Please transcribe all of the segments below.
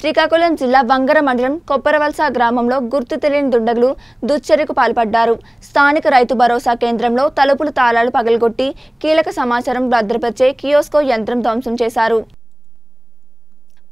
శ్రీకాకుళం జిల్లా వంగర మండలం కొప్పరవలస గ్రామంలో గుర్తు తెలియని దుండగులు దుశ్చర్యకు పాల్పడ్డారు. స్థానిక రైతు భరోసా కేంద్రంలో తలుపులు తాళాలు పగలగొట్టి కీలక సమాచారం భద్రపరిచే కియోస్కో యంత్రం ధ్వంసం చేశారు.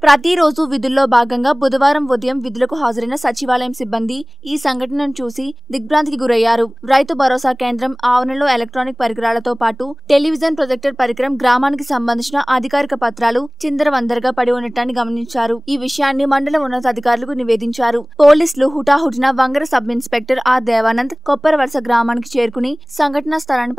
ప్రతిరోజు విధుల్లో భాగంగా బుధవారం ఉదయం విధులకు హాజరైన సచివాలయం సిబ్బంది ఈ సంఘటనను చూసి దిగ్భ్రాంతికి గురయ్యారు. రైతు భరోసా కేంద్రం ఆవరణలో ఎలక్ట్రానిక్ పరికరాలతో పాటు టెలివిజన్ ప్రొజెక్టర్ పరికరం గ్రామానికి సంబంధించిన అధికారిక పత్రాలు చిందరవందరగా పడి ఉండటాన్ని గమనించారు. ఈ విషయాన్ని మండల ఉన్నతాధికారులకు నివేదించారు. పోలీసులు హుటాహుటిన Vangara sub inspector R Devanand Kopparavalasa గ్రామానికి చేరుకుని సంఘటనా స్థలాన్ని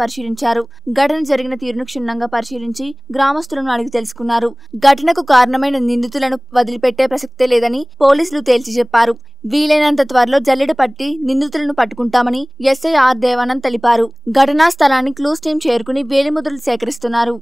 పరిశీలించారు. ఘటన జరిగిన తీరును క్షుణ్ణంగా పరిశీలించి గ్రామస్తులను అడిగి తెలుసుకున్నారు. ఘటనకు కారణమైన నిందితులను వదిలిపెట్టే ప్రసక్తే లేదని పోలీసులు తేల్చి చెప్పారు. వీలైనంత త్వరలో జల్లెడ పట్టి నిందితులను పట్టుకుంటామని ఎస్ఐ ఆర్ దేవానంద్ తెలిపారు. ఘటనా స్థలాన్ని క్లూస్ టీం చేరుకుని వేలిముద్రలు సేకరిస్తున్నారు.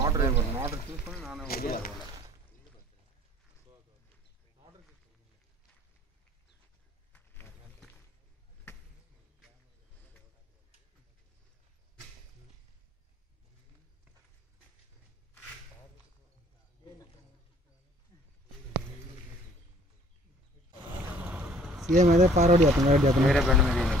ये मेरे पार उड़ जाते मेरे जाते मेरे बैंड में नहीं।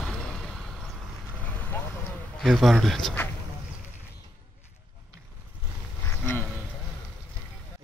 ये पार उड़ जाता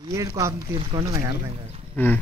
ये इसको आप तीर कौन ना यार देंगे हम्म।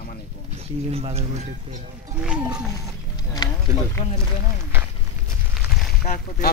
हमारे बादल में हैं कौन है लेके ना?